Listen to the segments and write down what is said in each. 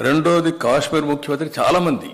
రెండోది కాశ్మీర్ ముఖ్యమంత్రి చాలామంది.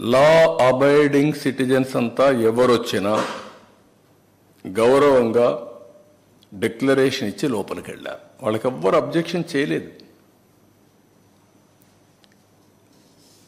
లా అబైడింగ్ సిటిజన్స్ అంతా ఎవరొచ్చినా గౌరవంగా డిక్లరేషన్ ఇచ్చి లోపలికి వెళ్ళారు వాళ్ళకి ఎవ్వరు అబ్జెక్షన్ చేయలేదు.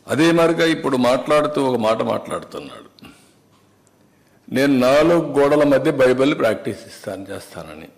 అదే మరిగా ఇప్పుడు మాట్లాడుతూ ఒక మాట మాట్లాడుతున్నాడు. నేను నాలుగు గోడల మధ్య బైబిల్ ప్రాక్టీస్ ఇస్తాను చేస్తానని.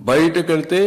బయటకు వెళ్తే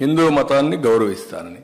హిందూ మతాన్ని గౌరవిస్తానని.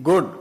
గుడ్.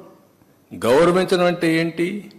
గౌరవించడం అంటే ఏంటి?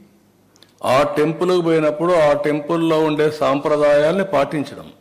ఆ టెంపుల్కి పోయినప్పుడు ఆ టెంపుల్లో ఉండే సాంప్రదాయాల్ని పాటించడం.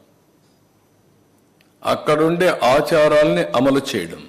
అక్కడుండే ఆచారాల్ని అమలు చేయడం.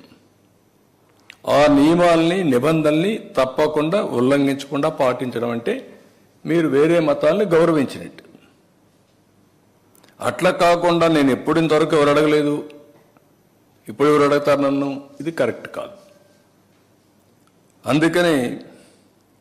ఆ నియమాల్ని నిబంధనల్ని తప్పకుండా ఉల్లంఘించకుండా పాటించడం అంటే మీరు వేరే మతాల్ని గౌరవించినట్టు. అట్లా కాకుండా నేను ఎప్పుడు ఇంతవరకు ఎవరు అడగలేదు. ఇప్పుడు ఎవరు అడుగుతారు నన్ను? ఇది కరెక్ట్ కాదు. అందుకని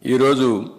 ఈరోజు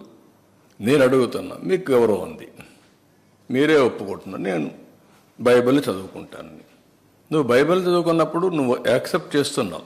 నేను అడుగుతున్నా మీకు గౌరవం ఉంది. మీరే ఒప్పుకుంటున్నా నేను బైబిల్ చదువుకుంటాను. నువ్వు బైబిల్ చదువుకున్నప్పుడు నువ్వు యాక్సెప్ట్ చేస్తున్నావు.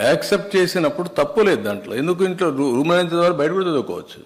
యాక్సెప్ట్ చేసినప్పుడు తప్పు లేదు దాంట్లో. ఎందుకు ఇంట్లో రూమ్ అయిన ద్వారా బయట కూడా చదువుకోవచ్చు?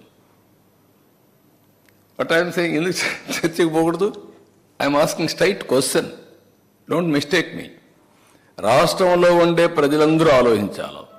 బట్ ఐఎమ్ సెయింగ్ ఎందుకు చ- పోకూడదు? I'm asking straight question don't mistake మీ రాష్ట్రంలో ఉండే ప్రజలందరూ ఆలోచించాలి.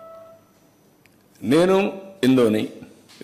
నేను ఇందోని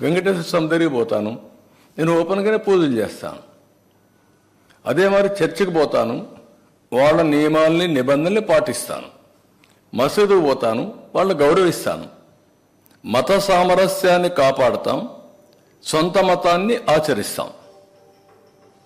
వెంకటేశ్వర స్వామి దగ్గరికి పోతాను. నేను ఓపెన్గానే పూజలు చేస్తాను. అదే మరి చర్చికి పోతాను. వాళ్ళ నియమాల్ని నిబంధనల్ని పాటిస్తాను. మసీదు పోతాను. వాళ్ళు గౌరవిస్తాను. మత సామరస్యాన్ని కాపాడుతాం. సొంత మతాన్ని ఆచరిస్తాం.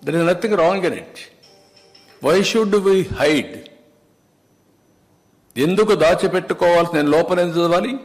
There is nothing wrong in it why should we hide ఎందుకు దాచిపెట్టుకోవాల్సి నేను లోపల ఎందుకు చదవాలి?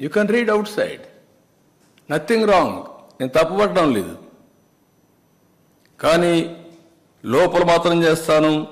You can read outside nothing wrong నేను తప్పుపట్టడం లేదు. కానీ లోపల మాత్రం చేస్తాను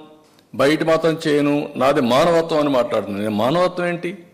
బయట మాత్రం చేయను. నాది మానవత్వం అని మాట్లాడుతున్నాను. నేను మానవత్వం ఏంటి?